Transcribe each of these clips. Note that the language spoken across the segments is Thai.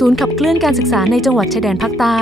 ศูนย์ขับเคลื่อนการศึกษาในจังหวัดชายแดนภาคใต้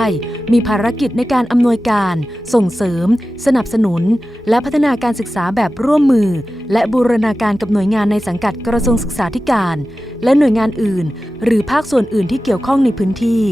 มีภารกิจในการอำนวยการ ส่งเสริม สนับสนุน และพัฒนาการศึกษาแบบร่วมมือ และบูรณาการกับหน่วยงานในสังกัดกระทรวงศึกษาธิการ และหน่วยงานอื่น หรือภาคส่วนอื่นที่เกี่ยวข้องในพื้นที่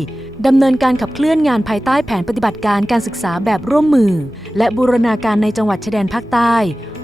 ดำเนินการขับเคลื่อนงานภายใต้แผนปฏิบัติการการศึกษาแบบร่วมมือ และบูรณาการในจังหวัดชายแดนภาคใต้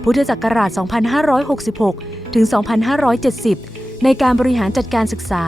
พุทธศักราช 2566 ถึง 2570 ในการบริหารจัดการศึกษา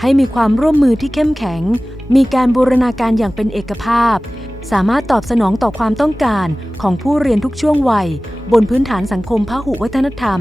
ให้มีความร่วมมือที่เข้มแข็ง มีการบูรณาการอย่างเป็นเอกภาพ สามารถตอบสนองต่อความต้องการของผู้เรียนทุกช่วงวัย บนพื้นฐานสังคมพหุวัฒนธรรม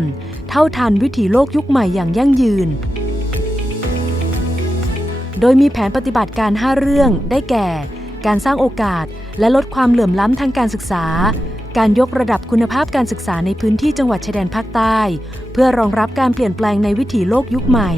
เท่าทันวิถีโลกยุคใหม่อย่างยั่งยืน โดยมีแผนปฏิบัติการ 5 เรื่องได้แก่ การสร้างโอกาสและลดความเหลื่อมล้ำทางการศึกษา การยกระดับคุณภาพการศึกษาในพื้นที่จังหวัดชายแดนภาคใต้ เพื่อรองรับการเปลี่ยนแปลงในวิถีโลกยุคใหม่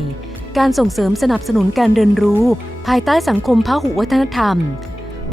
การส่งเสริมสนับสนุนการเรียนรู้ ภายใต้สังคมพหุวัฒนธรรม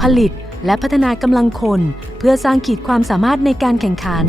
ผลิตและพัฒนากำลังคน เพื่อสร้างขีดความสามารถในการแข่งขัน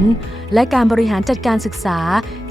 และการบริหารจัดการศึกษา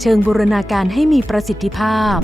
เชิงบูรณาการให้มีประสิทธิภาพ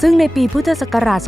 ซึ่งในปีพุทธศักราช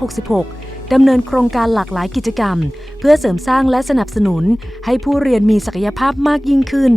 2566 ดำเนินโครงการหลากหลายกิจกรรม เพื่อเสริมสร้างและสนับสนุน ให้ผู้เรียนมีศักยภาพมากยิ่งขึ้น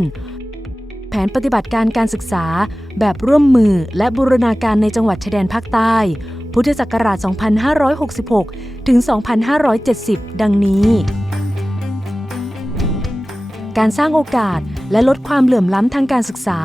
แผนปฏิบัติการการศึกษา แบบร่วมมือและบูรณาการในจังหวัดชายแดนภาคใต้ พุทธศักราช 2566 ถึง 2570 ดังนี้ การสร้างโอกาสและลดความเหลื่อมล้ำทางการศึกษา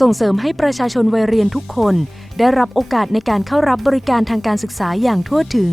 ส่งเสริมให้ประชาชนวัยเรียนทุกคนได้รับโอกาสในการเข้ารับบริการทางการศึกษาอย่างทั่วถึง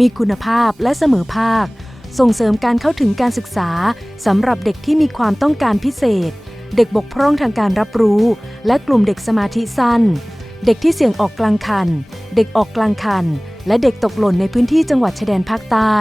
มีคุณภาพและเสมอภาค ส่งเสริมการเข้าถึงการศึกษาสำหรับเด็กที่มีความต้องการพิเศษ เด็กบกพร่องทางการรับรู้ และกลุ่มเด็กสมาธิสั้น เด็กที่เสี่ยงออกกลางคัน เด็กออกกลางคัน และเด็กตกหล่นในพื้นที่จังหวัดชายแดนภาคใต้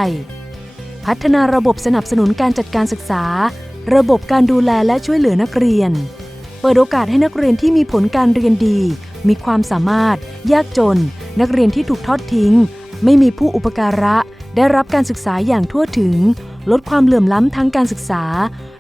พัฒนาระบบสนับสนุนการจัดการศึกษา ระบบการดูแลและช่วยเหลือนักเรียน เปิดโอกาสให้นักเรียนที่มีผลการเรียนดี มีความสามารถ ยากจน นักเรียนที่ถูกทอดทิ้ง ไม่มีผู้อุปการะได้รับการศึกษาอย่างทั่วถึง ลดความเหลื่อมล้ำทางการศึกษา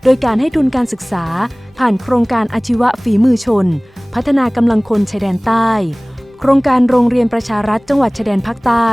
โดยการให้ทุนการศึกษา ผ่านโครงการอาชีวะฝีมือชน พัฒนากำลังคนชายแดนใต้ โครงการโรงเรียนประชารัฐจังหวัดชายแดนภาคใต้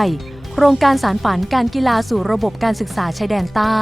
โครงการสารฝันการกีฬาสู่ระบบการศึกษาชายแดนใต้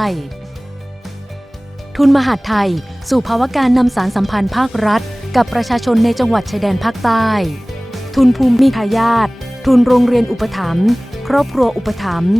ทุนมหาดไทย สู่ภาวะการนำสารสัมพันธ์ภาครัฐ กับประชาชนในจังหวัดชายแดนภาคใต้ทุนภูมิทายาททุนโรงเรียนอุปถัมภ์ ครอบครัวอุปถัมภ์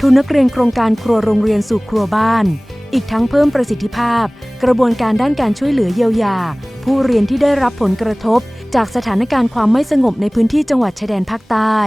ทุนนักเรียนโครงการครัวโรงเรียนสู่ครัวบ้าน อีกทั้งเพิ่มประสิทธิภาพ กระบวนการด้านการช่วยเหลือเยียวยา ผู้เรียนที่ได้รับผลกระทบ จากสถานการณ์ความไม่สงบในพื้นที่จังหวัดชายแดนภาคใต้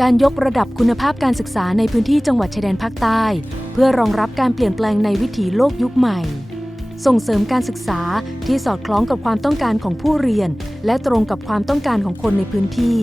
การยกระดับคุณภาพการศึกษาในพื้นที่จังหวัดชายแดนภาคใต้ เพื่อรองรับการเปลี่ยนแปลงในวิถีโลกยุคใหม่ส่งเสริมการศึกษาที่สอดคล้องกับความต้องการของผู้เรียน และตรงกับความต้องการของคนในพื้นที่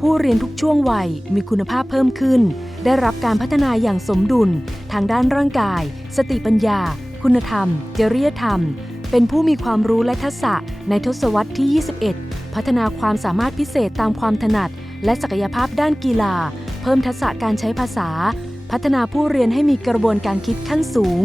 ผู้เรียนทุกช่วงวัยมีคุณภาพเพิ่มขึ้น ได้รับการพัฒนาอย่างสมดุล ทางด้านร่างกาย สติปัญญา คุณธรรม จริยธรรม เป็นผู้มีความรู้และทักษะในทศวรรษที่ 21 พัฒนาความสามารถพิเศษตามความถนัด และศักยภาพด้านกีฬา เพิ่มทักษะการใช้ภาษา พัฒนาผู้เรียนให้มีกระบวนการคิดขั้นสูง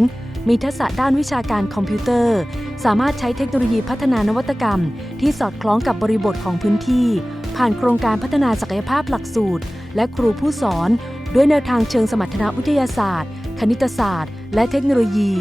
มีทักษะด้านวิชาการคอมพิวเตอร์ สามารถใช้เทคโนโลยีพัฒนานวัตกรรม ที่สอดคล้องกับบริบทของพื้นที่ ผ่านโครงการพัฒนาศักยภาพหลักสูตร และครูผู้สอน ด้วยแนวทางเชิงสมรรถนะวิทยาศาสตร์ คณิตศาสตร์ และเทคโนโลยี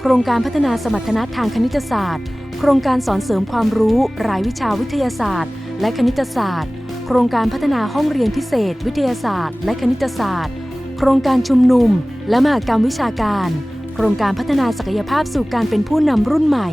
โครงการพัฒนาสมรรถนะทางคณิตศาสตร์ โครงการสอนเสริมความรู้ รายวิชาวิทยาศาสตร์ และคณิตศาสตร์ โครงการพัฒนาห้องเรียนพิเศษ วิทยาศาสตร์ และคณิตศาสตร์ โครงการชุมนุม และมหกรรมวิชาการ โครงการพัฒนาศักยภาพสู่การเป็นผู้นำรุ่นใหม่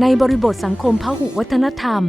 ในบริบทสังคมพหุวัฒนธรรม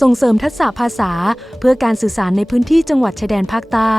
ส่งเสริมทักษะภาษาเพื่อการสื่อสารในพื้นที่จังหวัดชายแดนภาคใต้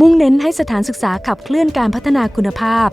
มุ่งเน้นให้สถานศึกษาขับเคลื่อนการพัฒนาคุณภาพ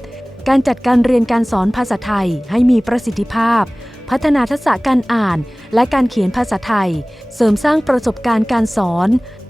การจัดการเรียนการสอนภาษาไทยให้มีประสิทธิภาพ พัฒนาทักษะการอ่าน และการเขียนภาษาไทย เสริมสร้างประสบการณ์การสอน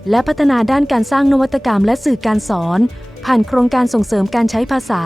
และพัฒนาด้านการสร้างนวัตกรรมและสื่อการสอน ผ่านโครงการส่งเสริมการใช้ภาษา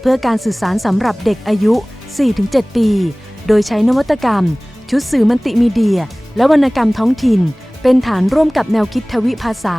เพื่อการสื่อสารสำหรับเด็กอายุ 4-7 ปี โดยใช้นวัตกรรม ชุดสื่อมัลติมีเดีย และวรรณกรรมท้องถิ่น เป็นฐานร่วมกับแนวคิดทวิภาษา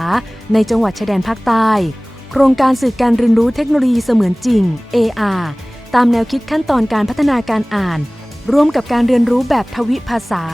ในจังหวัดชายแดนภาคใต้ โครงการสื่อการเรียนรู้เทคโนโลยีเสมือนจริง AR ตามแนวคิดขั้นตอนการพัฒนาการอ่าน ร่วมกับการเรียนรู้แบบทวิภาษา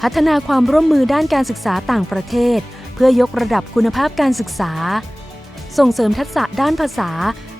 พัฒนาความร่วมมือด้านการศึกษาต่างประเทศ เพื่อยกระดับคุณภาพการศึกษา ส่งเสริมทักษะด้านภาษา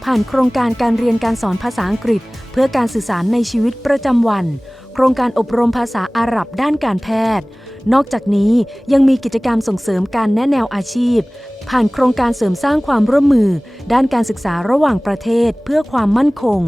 ผ่านโครงการการเรียนการสอนภาษาอังกฤษ เพื่อการสื่อสารในชีวิตประจำวัน โครงการอบรมภาษาอาหรับด้านการแพทย์ นอกจากนี้ยังมีกิจกรรมส่งเสริมการแนะแนวอาชีพ ผ่านโครงการเสริมสร้างความร่วมมือ ด้านการศึกษาระหว่างประเทศเพื่อความมั่นคง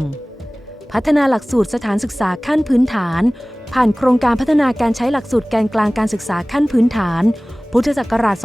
พัฒนาหลักสูตรสถานศึกษาขั้นพื้นฐาน ผ่านโครงการพัฒนาการใช้หลักสูตรแกนกลางการศึกษาขั้นพื้นฐาน พุทธศักราช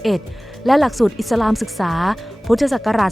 2551 และหลักสูตรอิสลามศึกษา พุทธศักราช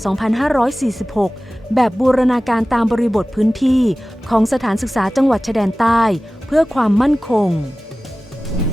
2546 แบบบูรณาการตามบริบทพื้นที่ของสถานศึกษาจังหวัดชายแดนใต้ เพื่อความมั่นคง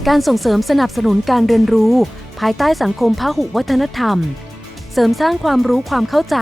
การส่งเสริมสนับสนุนการเรียนรู้ ภายใต้สังคมพหุวัฒนธรรม เสริมสร้างความรู้ความเข้าใจ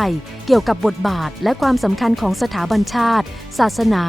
เกี่ยวกับบทบาท และความสำคัญของสถาบันชาติ ศาสนา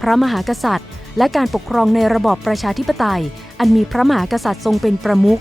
พระมหากษัตริย์ และการปกครองในระบอบประชาธิปไตย อันมีพระมหากษัตริย์ทรงเป็นประมุข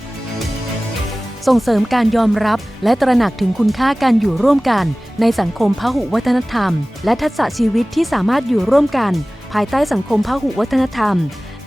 ส่งเสริมการยอมรับ และตระหนักถึงคุณค่าการอยู่ร่วมกัน ในสังคมพหุวัฒนธรรม และทักษะชีวิตที่สามารถอยู่ร่วมกัน ภายใต้สังคมพหุวัฒนธรรม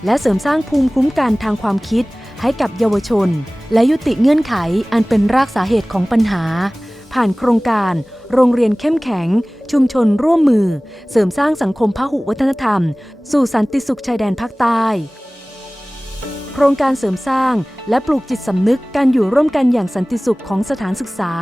และเสริมสร้างภูมิคุ้มกันทางความคิด ให้กับเยาวชน และยุติเงื่อนไขอันเป็นรากสาเหตุของปัญหา ผ่านโครงการ โรงเรียนเข้มแข็ง ชุมชนร่วมมือ เสริมสร้างสังคมพหุวัฒนธรรม สู่สันติสุขชายแดนภาคใต้ ครงการเสริมสร้าง และปลูกจิตสำนึกการอยู่ร่วมกันอย่างสันติสุขของสถานศึกษา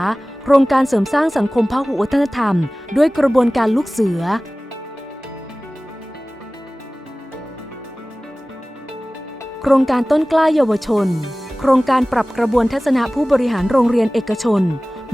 โครงการเสริมสร้างสังคมพหุวัฒนธรรม ด้วยกระบวนการลูกเสือ โครงการต้นกล้าเยาวชน โครงการปรับกระบวนทัศนะผู้บริหารโรงเรียนเอกชน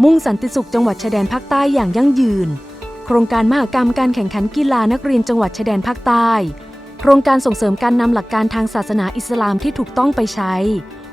มุ่งสันติสุขจังหวัดชายแดนภาคใต้อย่างยั่งยืน โครงการมหกรรมการแข่งขันกีฬานักเรียนจังหวัดชายแดนภาคใต้ โครงการส่งเสริมการนำหลักการทางศาสนาอิสลามที่ถูกต้องไปใช้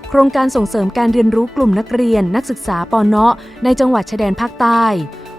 โครงการส่งเสริมการเรียนรู้กลุ่มนักเรียน นักศึกษาปอนเนาะในจังหวัดชายแดนภาคใต้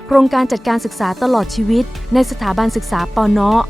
โครงการจัดการศึกษาตลอดชีวิต ในสถาบันศึกษาปอนเนาะ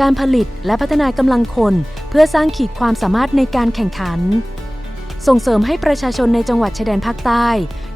การผลิตและพัฒนากำลังคน เพื่อสร้างขีดความสามารถในการแข่งขัน ส่งเสริมให้ประชาชนในจังหวัดชายแดนภาคใต้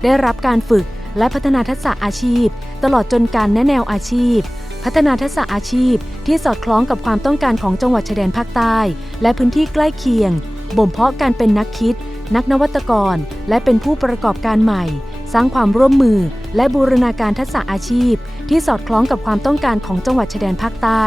ได้รับการฝึกและพัฒนาทักษะอาชีพ ตลอดจนการแนะแนวอาชีพ พัฒนาทักษะอาชีพ ที่สอดคล้องกับความต้องการของจังหวัดชายแดนภาคใต้ และพื้นที่ใกล้เคียง บ่มเพาะการเป็นนักคิด นักนวัตกร และเป็นผู้ประกอบการใหม่ สร้างความร่วมมือ และบูรณาการทักษะอาชีพ ที่สอดคล้องกับความต้องการของจังหวัดชายแดนภาคใต้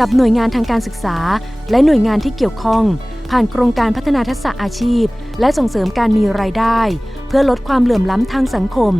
กับหน่วยงานทางการศึกษา และหน่วยงานที่เกี่ยวข้อง ผ่านโครงการพัฒนาทักษะอาชีพ และส่งเสริมการมีรายได้ เพื่อลดความเหลื่อมล้ำทางสังคม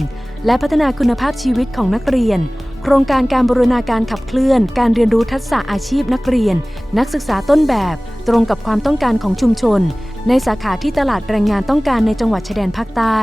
และพัฒนาคุณภาพชีวิตของนักเรียน โครงการการบูรณาการขับเคลื่อน การเรียนรู้ทักษะอาชีพนักเรียน นักศึกษาต้นแบบ ตรงกับความต้องการของชุมชน ในสาขาที่ตลาดแรงงานต้องการในจังหวัดชายแดนภาคใต้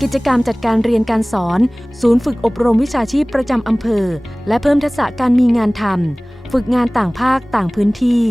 กิจกรรมจัดการเรียนการสอน ศูนย์ฝึกอบรมวิชาชีพประจำอำเภอ และเพิ่มทักษะการมีงานทำฝึกงานต่างภาคต่างพื้นที่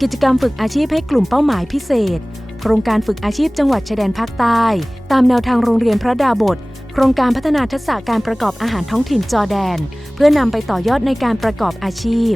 กิจกรรมฝึกอาชีพให้กลุ่มเป้าหมายพิเศษ โครงการฝึกอาชีพจังหวัดชายแดนภาคใต้ ตามแนวทางโรงเรียนพระดาบท โครงการพัฒนาทักษะการประกอบอาหารท้องถิ่นจอแดน เพื่อนำไปต่อยอดในการประกอบอาชีพ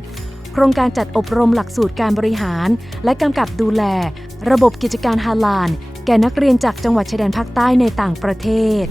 โครงการจัดอบรมหลักสูตรการบริหาร และกำกับดูแล ระบบกิจการฮาลาน แก่นักเรียนจากจังหวัดชายแดนภาคใต้ในต่างประเทศ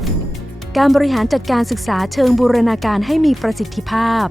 การบริหารจัดการศึกษาเชิงบูรณาการให้มีประสิทธิภาพ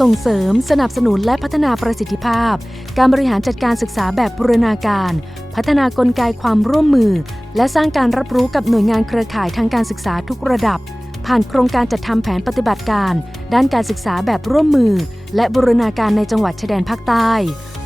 ส่งเสริม สนับสนุนและพัฒนาประสิทธิภาพ การบริหารจัดการศึกษาแบบบูรณาการ พัฒนากลไกความร่วมมือ และสร้างการรับรู้กับหน่วยงานเครือข่ายทางการศึกษาทุกระดับ ผ่านโครงการจัดทำแผนปฏิบัติการ ด้านการศึกษาแบบร่วมมือ และบูรณาการในจังหวัดชายแดนภาคใต้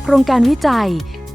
โครงการวิจัย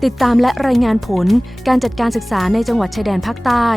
ติดตามและรายงานผลการจัดการศึกษาในจังหวัดชายแดนภาคใต้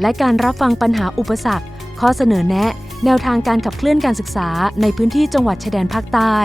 และการรับฟังปัญหาอุปสรรค ข้อเสนอแนะ แนวทางการขับเคลื่อนการศึกษาในพื้นที่จังหวัดชายแดนภาคใต้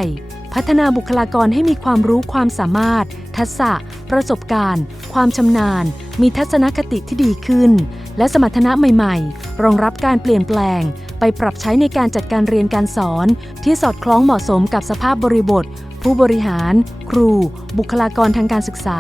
พัฒนาบุคลากรให้มีความรู้ความสามารถ ทักษะ ประสบการณ์ ความชำนาญ มีทัศนคติที่ดีขึ้น และสมรรถนะใหม่ ๆ รองรับการเปลี่ยนแปลง ไปปรับใช้ในการจัดการเรียนการสอน ที่สอดคล้องเหมาะสมกับสภาพบริบท ผู้บริหาร ครู บุคลากรทางการศึกษา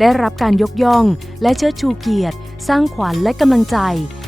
ได้รับการยกย่อง และเชิดชูเกียรติ สร้างขวัญและกำลังใจ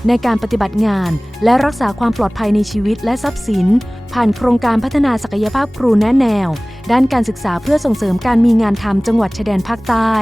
ในการปฏิบัติงาน และรักษาความปลอดภัยในชีวิตและทรัพย์สิน ผ่านโครงการพัฒนาศักยภาพครูแนะแนว ด้านการศึกษาเพื่อส่งเสริมการมีงานทำจังหวัดชายแดนภาคใต้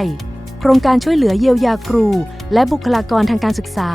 โครงการช่วยเหลือเยียวยาครู และบุคลากรทางการศึกษา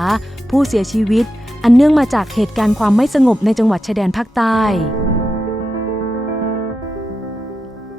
ผู้เสียชีวิต อันเนื่องมาจากเหตุการณ์ความไม่สงบในจังหวัดชายแดนภาคใต้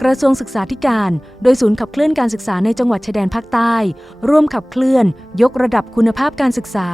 กระทรวงศึกษาธิการ โดยศูนย์ขับเคลื่อนการศึกษาในจังหวัดชายแดนภาคใต้ ร่วมขับเคลื่อน ยกระดับคุณภาพการศึกษา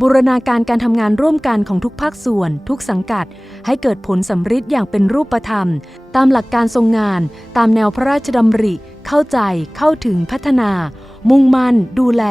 บูรณาการการทำงานร่วมกันของทุกภาคส่วน ทุกสังกัด ให้เกิดผลสำฤทธิ์อย่างเป็นรูปธรรม ตามหลักการทรงงาน ตามแนวพระราชดำริ เข้าใจ เข้าถึงพัฒนา มุ่งมั่น ดูแล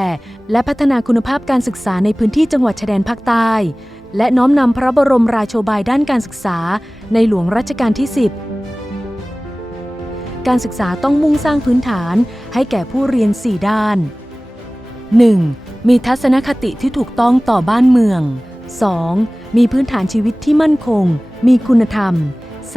และพัฒนาคุณภาพการศึกษาในพื้นที่จังหวัดชายแดนภาคใต้ และน้อมนำพระบรมราโชบายด้านการศึกษา ในหลวงรัชกาลที่ 10 การศึกษาต้องมุ่งสร้างพื้นฐานให้แก่ผู้เรียน 4 ด้าน 1. มีทัศนคติที่ถูกต้องต่อบ้านเมือง 2. มีพื้นฐานชีวิตที่มั่นคง มีคุณธรรม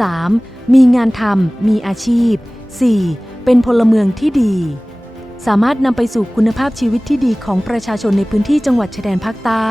3. มีงานทำ มีอาชีพ 4. เป็นพลเมืองที่ดี สามารถนำไปสู่คุณภาพชีวิตที่ดีของประชาชนในพื้นที่จังหวัดชายแดนภาคใต้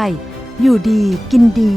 อยู่ดี กินดี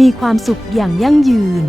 มีความสุขอย่างยั่งยืน